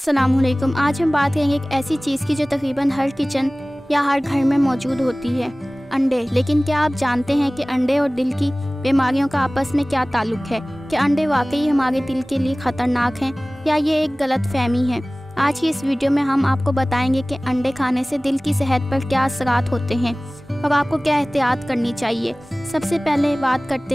असलकुम आज हम बात करेंगे एक ऐसी चीज़ की जो तकरीबन हर किचन या हर घर में मौजूद होती है, अंडे। लेकिन क्या आप जानते हैं कि अंडे और दिल की बीमारियों का आपस में क्या ताल्लुक है? कि अंडे वाकई हमारे दिल के लिए ख़तरनाक हैं या ये एक गलत फहमी है? आज की इस वीडियो में हम आपको बताएँगे कि अंडे खाने से दिल की सेहत पर क्या असरात होते हैं और आपको क्या एहतियात करनी चाहिए। सबसे पहले बात करते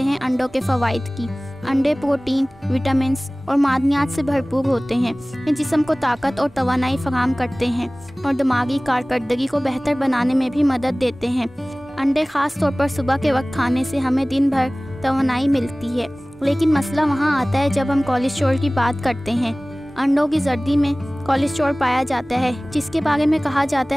हैं अंडों के फ़वाद की। अंडे, प्रोटीन विटामिन और मादनियात से भरपूर होते हैं। ये जिसम को ताकत और तोानाई फराम करते हैं और दिमागी कारकर्दगी को बेहतर बनाने में भी मदद देते हैं। अंडे ख़ास तौर पर सुबह के वक्त खाने से हमें दिन भर तोानाई मिलती है, लेकिन मसला वहाँ आता है जब हम कोलेस्ट्रॉल की बात करते हैं। अंडों की जर्दी में कोलेस्ट्रॉल पाया जाता है, जिसके बारे में कहा जाता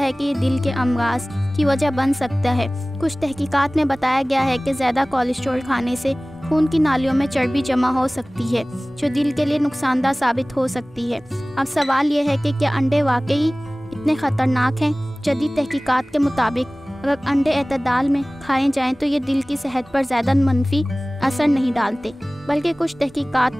है कि ये दिल के अमराज की वजह बन सकता है। कुछ तहकीकात में बताया गया है कि ज़्यादा कोलेस्ट्रॉल खाने से खून की नालियों में चर्बी जमा हो सकती है, जो दिल के लिए नुकसानदार साबित हो सकती है। अब सवाल यह है कि क्या अंडे वाकई इतने ख़तरनाक हैं? जदीद तहकीकात के मुताबिक, अगर अंडे अतदाल में खाए जाएँ तो ये दिल की सेहत पर ज़्यादा मनफी असर नहीं डालते। बल्कि कुछ तहकीकात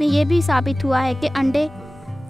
में ये भी साबित हुआ है कि अंडे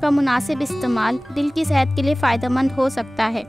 का मुनासिब इस्तेमाल दिल की सेहत के लिए फ़ायदेमंद हो सकता है।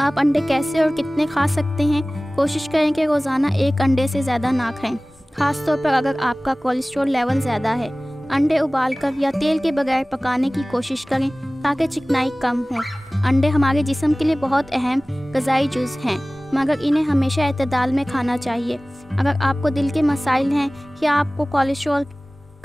आप अंडे कैसे और कितने खा सकते हैं? कोशिश करें कि रोज़ाना एक अंडे से ज़्यादा ना खाएँ। ख़ास तौर पर अगर आपका कोलेस्ट्रॉल लेवल ज़्यादा है, अंडे उबाल कर या तेल के बगैर पकाने की कोशिश करें ताकि चिकनाई कम हो। अंडे हमारे जिसम के लिए बहुत अहम गज़ाई जुज़ हैं, मगर इन्हें हमेशा अतदाल में खाना चाहिए। अगर आपको दिल के मसाइल हैं या आपको कोलेस्ट्रॉल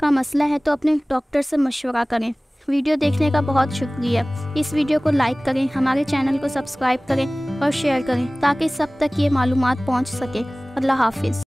का मसला है तो अपने डॉक्टर से मशवरा करें। वीडियो देखने का बहुत शुक्रिया। इस वीडियो को लाइक करें, हमारे चैनल को सब्सक्राइब करें और शेयर करें ताकि सब तक ये मालूम पहुँच सके। अल्लाह हाफिज़।